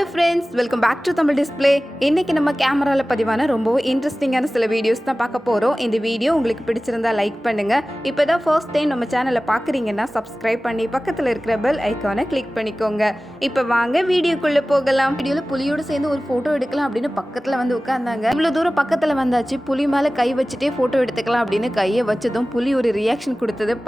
Hello friends welcome back to Tamil display இன்னைக்கு நம்ம கேமராவில் பதிவான ரொம்பவும் இன்ட்ரெஸ்டிங்கான சில வீடியோஸ் தான் பார்க்க போகிறோம் இந்த வீடியோ உங்களுக்கு பிடிச்சிருந்தா லைக் பண்ணுங்கள் இப்போ தான் ஃபர்ஸ்ட் டைம் நம்ம சேனலை பார்க்குறீங்கன்னா சப்ஸ்கிரைப் பண்ணி பக்கத்தில் இருக்கிற பெல் ஐக்கானை கிளிக் பண்ணிக்கோங்க. இப்போ வாங்க வீடியோக்குள்ளே போகலாம். வீடியோவில் புலியோடு சேர்ந்து ஒரு ஃபோட்டோ எடுக்கலாம் அப்படின்னு பக்கத்தில் வந்து உட்காந்தாங்க இவ்வளோ தூரம் பக்கத்தில் வந்தாச்சு. புலி மேலே கை வச்சுட்டே ஃபோட்டோ எடுத்துக்கலாம் அப்படின்னு கையை வச்சதும் புலி ஒரு ரியாக்ஷன் கொடுத்தது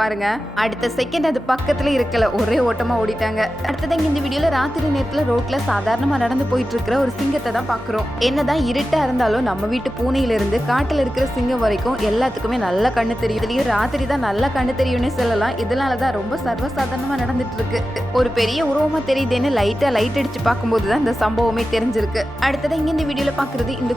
பாருங்கள் அடுத்த செகண்ட் அது பக்கத்தில் இருக்கல. ஒரே ஓட்டமாக ஓடிட்டாங்க. அடுத்தது இந்த வீடியோவில் ராத்திரி நேரத்தில் ரோட்டில் சாதாரண சாதாரணமாக நடந்து போயிட்டு இருக்கிற ஒரு சிங்கத்தை தான் பார்க்குறோம். என்னதான் இருட்டாக இருந்தாலும் நம்ம வீட்டு பூனையிலிருந்து காட்டில் இருக்கிற சிங்கம் வரைக்கும் எல்லாத்துக்குமே நல்ல கண்ணு தெரியும். இதுலேயும் ராத்திரி தான் நல்ல கண்ணு தெரியும்னு சொல்லலாம். இதனால தான் ரொம்ப சர்வசாதாரணமாக நடந்துட்டு இருக்கு ஒரு பெரிய உருவமாக தெரியுதுன்னு லைட்டாக லைட் அடிச்சு பார்க்கும்போது தான் இந்த சம்பவமே தெரிஞ்சிருக்கு. அடுத்ததான் இங்கே இந்த வீடியோவில் பார்க்குறது இந்த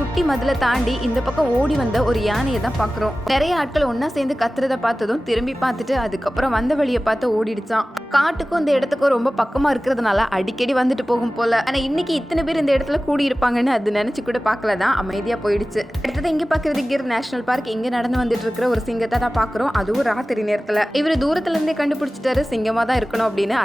குட்டி மதுல தாண்டி இந்த பக்கம் ஓடி வந்த ஒரு யானையை தான் பார்க்குறோம். நிறைய ஆட்கள் ஒன்றா சேர்ந்து கத்துறத பார்த்ததும் திரும்பி பார்த்துட்டு அதுக்கப்புறம் வந்த வழியை பார்த்து ஓடிடுச்சான் காட்டுக்கும் இந்த இடத்துக்கும் ரொம்ப பக்கமாக இருக்கிறதுனால அடிக்கடி வந்துட்டு போகும் போல. ஆனால் இன்னைக்கு இத்தனை பேர் இந்த இடத்துல கூடி இருப்பாங்கன்னு அது நினச்சி கூட பார்க்கல தான் அமைதியாக போயிடுச்சு. அடுத்தது இங்கே பார்க்குறது கிர் நேஷனல் பார்க் இங்கே நடந்து வந்துட்டு இருக்கிற ஒரு சிங்கத்தை தான் பார்க்குறோம் அதுவும் ராத்திரி நேரத்தில். இவர் தூரத்துலேருந்தே கண்டுபிடிச்சிட்டாரு சிங்கமாக தான் இருக்கணும் அப்படின்னு.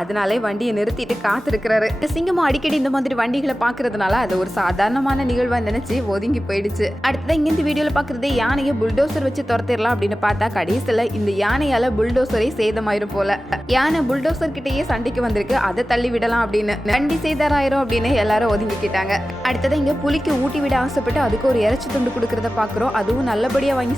அதனாலே வண்டியை நிறுத்திட்டு காத்திருக்கிறாரு. இந்த சிங்கமும் அடிக்கடி இந்த மாதிரி வண்டிகளை பார்க்கறதுனால அது ஒரு சாதாரணமான நிகழ்வாக நினச்சி ஒதுங்கி போயிடுச்சு. அடுத்தது இங்கேருந்து இந்த வீடியோல யானையை புல்டோசர் வச்சு துரத்திடலாம் அப்படின்னு பார்த்தா கடைசியில் இந்த யானையால் புல்டோசரை சேதமாயிரும் போல. யானை புல்டோசர் கிட்டேயே சண்டைக்கு வந்திருக்கு அதை தள்ளி விடலாம் அப்படின்னு. வண்டி சேதாராயிரும் அப்படின்னு எல்லாரும் ஒதுங்கிக்கிட்டாங்க. அடுத்தது இங்க புலிக்கு ஊட்டி விட ஆசைப்பட்டு அதுக்கு ஒரு இறைச்சி துண்டு கொடுக்கறத பாக்குறோம். அதுவும் நல்லபடியா வாங்கி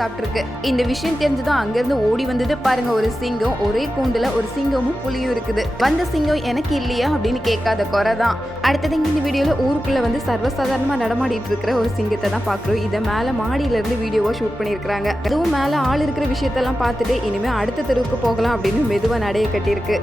சாப்பிட்டுருக்கு. இந்த விஷயம் தெரிஞ்சதும் அங்கிருந்து ஓடி வந்தது பாருங்க ஒரு சிங்கம். ஒரே கூண்டுல ஒரு சிங்கமும் புலியும் இருக்குது. வந்த சிங்கம் எனக்கு இல்லையா அப்படின்னு கேட்காத குறை தான். அடுத்தது இங்க இந்த வீடியோல ஊருக்குள்ள வந்து சர்வசாதாரணமா நடமாடிட்டு இருக்கிற ஒரு சிங்கத்தை தான் பாக்குறோம். இதை மேல மாடியில இருந்து வீடியோவா ஷூட் பண்ணியிருக்காங்க அதுவும் மேல ஆள் இருக்கிற விஷயத்தெல்லாம் பார்த்துட்டு இனிமே அடுத்த தெருவுக்கு போகலாம் அப்படின்னு மெதுவா நடைய கட்டியிருக்கு.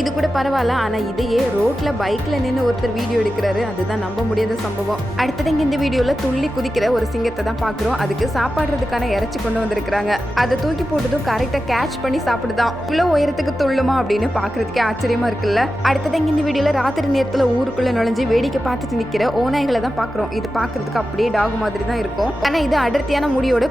இது கூட பரவாயில்ல ஆனா இதையே ரோட்ல பைக்ல நின்று ஒருத்தர் வீடியோ எடுக்கிற அதுதான் நம்ப முடியாத சம்பவம். அடுத்தது இங்க இந்த வீடியோல துள்ளி குதிக்கிற ஒரு சிங்கத்தை தான் பாக்குறோம் அதுக்கு சாப்பாடுறதுக்கான இறைச்சி கொண்டு வந்திருக்காங்க அதை தூக்கி போட்டதும் கரெக்டா கேட்ச் பண்ணி சாப்பிடுதான். இவ்வளவு உயரத்துக்கு துள்ளுமா அப்படின்னு பாக்குறதுக்கே ஆச்சரியமா இருக்குல்ல. அடுத்தது இங்க இந்த வீடியோல ராத்திரி நேரத்துல ஊருக்குள்ள நுழைஞ்சு வேடிக்கை பார்த்துட்டு நிக்கிற ஓநாய்களை தான் பாக்குறோம் இது பாக்குறதுக்கு அப்படியே டாக் மாதிரி தான் இருக்கும். ஆனா இது அடர்த்தியான முடியோட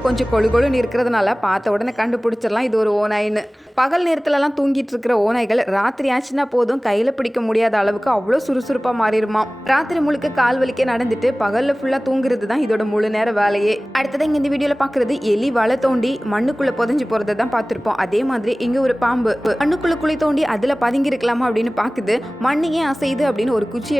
கொஞ்சம் கொழு கொழுன்னு இருக்கிறதுனால பார்த்த உடனே கண்டுபிடிச்சிடலாம். இது ஒரு ஓநாயின்னு. பகல் நேரத்துலலாம் தூங்கிட்டு இருக்கிற ஓநாய்கள் ராத்திரி ஆச்சுன்னா போதும் கையில் பிடிக்க முடியாத அளவுக்கு அவ்வளோ சுறுசுறுப்பாக மாறிடுமா? ராத்திரி முழுக்க கால் வலிக்க நடந்துட்டு பகலில் ஃபுல்லாக தூங்குறது தான் இதோட முழு நேர வேலையே. அடுத்ததான் இங்கே இந்த வீடியோவில் பார்க்குறது எலி வலை தோண்டி மண்ணுக்குள்ளே புதஞ்சு போகிறத தான் பார்த்துருப்போம் அதே மாதிரி இங்கே ஒரு பாம்பு. மண்ணுக்குள்ளே குழி தோண்டி அதில் பதுங்கி இருக்கலாமா அப்படின்னு பார்க்குது மண்ணு ஏன் அசையுது அப்படின்னு ஒரு குச்சி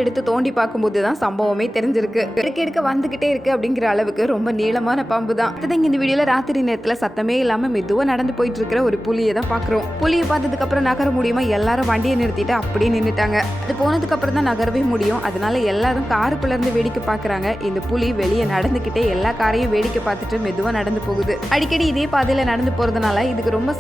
எடுத்து தோண்டி பார்க்கும்போது தான் சம்பவமே தெரிஞ்சிருக்கு. எடுக்க எடுக்க வந்துகிட்டே இருக்கு அப்படிங்கிற அளவுக்கு ரொம்ப நீளமான பாம்பு தான். அடுத்ததான் இங்கே இந்த வீடியோவில் ராத்திரி நேரத்தில் சத்தமே இல்லாமல் மெதுவாக நடந்து போயிட்டு இருக்கிற ஒரு புலியை தான் பார்க்குறோம் புலியை பார்த்ததுக்கு அப்புறம் நகர முடியுமா? எல்லாரும் வண்டியை நிறுத்திட்டு அப்படியே நின்றுட்டாங்க அது போனதுக்கு அப்புறம் தான் நகரவே முடியும். அதனால எல்லாரும் காருக்குள்ள இருந்து வேடிக்கை பார்க்குறாங்க. இந்த புலி வெளியே நடந்துக்கிட்டே எல்லா காரையும் வேடிக்கை பார்த்துட்டு மெதுவாக நடந்து போகுது. அடிக்கடி இதே பாதையில் நடந்து போகிறதுனால இதுக்கு ரொம்ப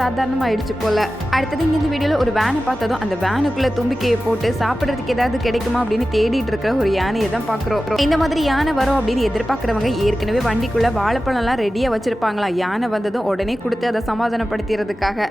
சாதாரணமா ஆயிடுச்சு போல. அடுத்தது இங்கே இந்த வீடியோவில் ஒரு வேனை பார்த்ததும் அந்த வேனுக்குள்ளே தும்பிக்கையை போட்டு சாப்பிட்றதுக்கு ஏதாவது கிடைக்குமா அப்படின்னு தேடிட்டு இருக்கிற ஒரு யானையை தான் பார்க்குறோம். இந்த மாதிரி யானை வரும் அப்படின்னு எதிர்பார்க்குறவங்க ஏற்கனவே வண்டிக்குள்ளே வாழைப்பழம்லாம் ரெடியாக வச்சுருப்பாங்களா யானை வந்ததும் உடனே கொடுத்து அதை சமாதானப்படுத்திடுறதுக்காக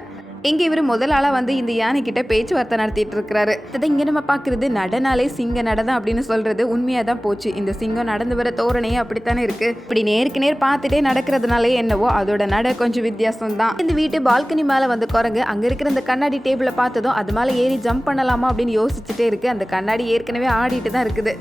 இங்க இவர் முதல் ஆளா வந்து இந்த யானை கிட்ட பேச்சுவார்த்தை நடத்திட்டு இருக்கிறாரு அதை இங்க நம்ம பாக்குறது நடனாலே சிங்க நடனம் அப்படின்னு சொல்றது உண்மையா தான் போச்சு. இந்த சிங்கம் நடந்து வர தோரணையே அப்படித்தானே இருக்கு. இப்படி நேருக்கு நேர் பார்த்துட்டே நடக்கிறதுனாலே என்னவோ அதோட நட கொஞ்சம் வித்தியாசம் தான் இந்த வீட்டு பால்கனி மேல வந்து குரங்கு அங்க இருக்கிற இந்த கண்ணாடி டேபிள பார்த்ததும் அது மேல ஏறி ஜம்ப் பண்ணலாமா அப்படின்னு யோசிச்சுட்டே இருக்கு. அந்த கண்ணாடி ஏற்கனவே ஆடிட்டு தான் இருக்குது.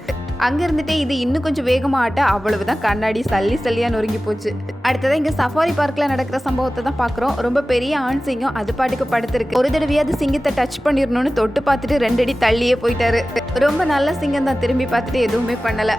அங்கிருந்துட்டே இது இன்னும் கொஞ்சம் வேகமா ஆட்ட அவ்வளவுதான். கண்ணாடி சல்லி சல்லியா நொறுங்கி போச்சு. அடுத்ததான் இங்கே சஃபாரி பார்க்கில் நடக்கிற சம்பவத்தை தான் பார்க்குறோம் ரொம்ப பெரிய ஆண் சிங்கம் அது பாட்டுக்கு படுத்திருக்கு. ஒரு தடவையாவது சிங்கத்தை டச் பண்ணிடணும்னு தொட்டு பார்த்துட்டு ரெண்டடி தள்ளியே போயிட்டாரு. ரொம்ப நல்ல சிங்கம் தான் திரும்பி பார்த்துட்டு எதுவுமே பண்ணலை.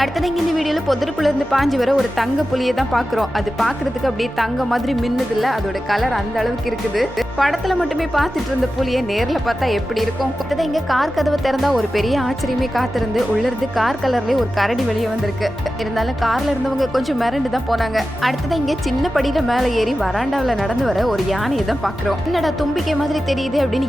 அடுத்தது இங்க இந்த வீடியோவில் புதருக்குள்ள இருந்து பாஞ்சு வர ஒரு தங்க புலியை தான் பாக்குறோம். அது பாக்குறதுக்கு அப்படியே தங்க மாதிரி மின்னுது அதோட கலர் அந்த அளவுக்கு இருக்குது. படத்துல மட்டுமே பார்த்துட்டு இருந்த புலியை நேர்ல பார்த்தா எப்படி இருக்கும்? அடுத்தது இங்க கார் கதவை திறந்தா ஒரு பெரிய ஆச்சரியமே காத்திருந்து உள்ள இருந்து கார் கலர்லயே ஒரு கரடி வெளியே வந்திருக்கு. இருந்தாலும் கார்ல இருந்தவங்க கொஞ்சம் மிரண்டு தான் போனாங்க. அடுத்தது இங்க சின்ன படியில மேலே ஏறி வராண்டாவில் நடந்து வர ஒரு யானையை தான் பாக்குறோம். என்னடா தும்பிக்கை மாதிரி தெரியுது அப்படின்னு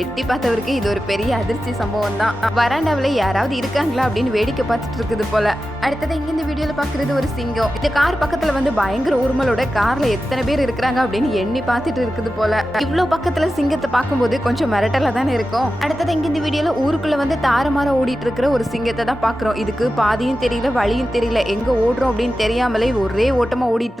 எட்டி பார்த்தவருக்கு இது ஒரு பெரிய அதிர்ச்சி சம்பவம் தான் வராண்டாவில் யாராவது இருக்காங்களா அப்படின்னு வேடிக்கை பார்த்துட்டு இருக்குது போல. அடுத்தது இங்க இந்த வீடியோல பாக்குறது ஒரு சிங்கம். இந்த கார் பக்கத்துல வந்து பயங்கர உருமலோட கார்ல எத்தனை பேர் இருக்கிறாங்க அப்படின்னு எண்ணி பார்த்துட்டு இருக்குது போல. இவ்வளோ பக்கத்துல சிங்கத்தை பார்க்கும்போது கொஞ்சம் மிரட்டலா தானே இருக்கும். அடுத்தது இங்க இந்த வீடியோல ஊருக்குள்ள வந்து தாரமார ஓடிட்டு இருக்கிற ஒரு சிங்கத்தை தான் பாக்குறோம். இதுக்கு பாதியும் தெரியல வழியும் தெரியல. எங்க ஓடுறோம் அப்படின்னு தெரியாமலே ஒரே ஓட்டமா ஓடிட்டு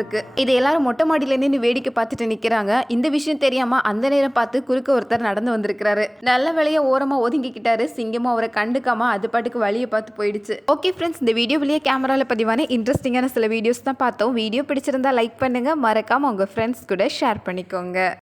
இருக்கு இது எல்லாரும் மொட்டை மாடியில நின்று வேடிக்கை பார்த்துட்டு நிக்கிறாங்க. இந்த விஷயம் தெரியாம அந்த நேரம் பார்த்து குறுக்க ஒருத்தர் நடந்து வந்திருக்கிறாரு. நல்ல வேலையை ஓரமா ஒதுங்கிக்கிட்டாரு. சிங்கமும் அவரை கண்டுக்காம அது பாட்டுக்கு வழியை பார்த்து போயிடுச்சு. ஓகே ஃப்ரெண்ட்ஸ் இந்த வீடியோ வழியே கேமராவில் பதிவான இன்ட்ரெஸ்டிங்கான சில வீடியோஸ் தான் பார்த்தோம். வீடியோ பிடிச்சிருந்தா லைக் பண்ணுங்கள் மறக்காமல் உங்கள் ஃப்ரெண்ட்ஸ் கூட ஷேர் பண்ணிக்கோங்க.